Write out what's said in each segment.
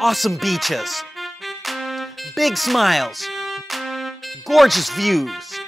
awesome beaches, big smiles, gorgeous views.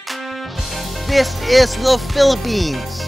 This is the Philippines.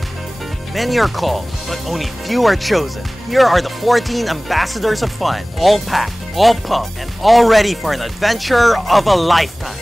Many are called, but only few are chosen. Here are the 14 ambassadors of fun, all packed, all pumped, and all ready for an adventure of a lifetime.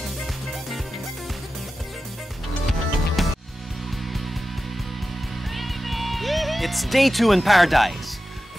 It's day two in paradise.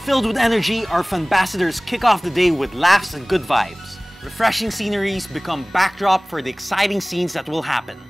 Filled with energy, our ambassadors kick off the day with laughs and good vibes. Refreshing sceneries become backdrop for the exciting scenes that will happen.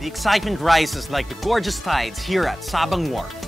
The excitement rises like the gorgeous tides here at Sabang Wharf.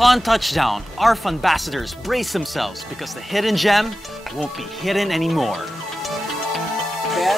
Upon touchdown, our ambassadors brace themselves because the hidden gem won't be hidden anymore.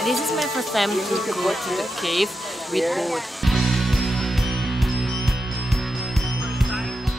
This is my first time to go to the cave with boat.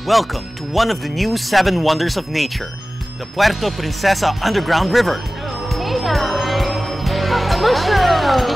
Welcome to one of the new seven wonders of nature, the Puerto Princesa Underground River. Hey guys! A mushroom.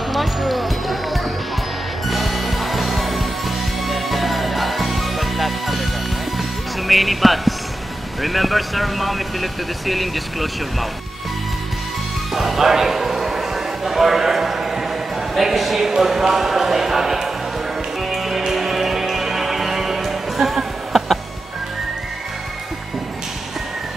So many buds. Remember, sir, mom, if you look to the ceiling, just close your mouth. Barney, the corner. Make a shape for tropical dynamic.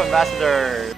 Ambassador.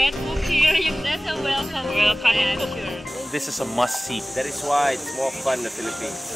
A bed book here, that's a welcome. Welcome. This is a must see. That is why it's more fun in the Philippines.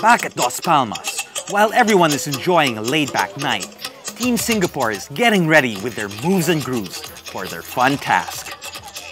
Back at Dos Palmas, while everyone is enjoying a laid-back night, Team Singapore is getting ready with their moves and grooves for their fun task,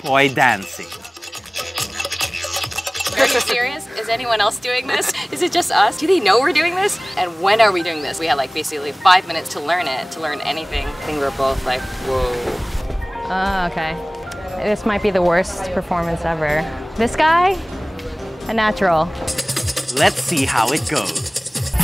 poi dancing. Are you serious? Is anyone else doing this? Is it just us? Do they know we're doing this? And when are we doing this? We had like basically five minutes to learn it, to learn anything. I think we're both like, whoa. Oh, okay. This might be the worst performance ever. This guy, a natural. Let's see how it goes.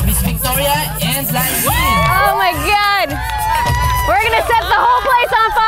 Miss Victoria and Zane. Oh my god! We're gonna set the whole place on fire!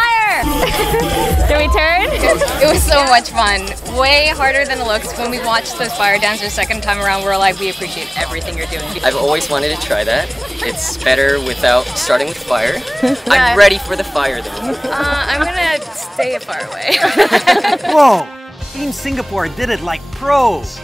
So much fun. Way harder than it looks. When we watched those fire dancers second time around, we are like, we appreciate everything you're doing. I've always wanted to try that. It's better without starting with fire. Yeah. I'm ready for the fire though. Uh, I'm gonna stay far away. Whoa! Team Singapore did it like pros!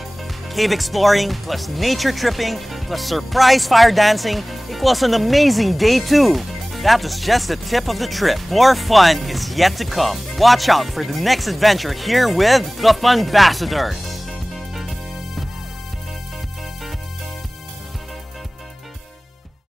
Cave exploring, plus nature tripping, plus surprise fire dancing equals an amazing day two. That was just the tip of the trip. More fun is yet to come. Watch out for the next adventure here with the Funbassadors.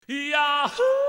Yahoo!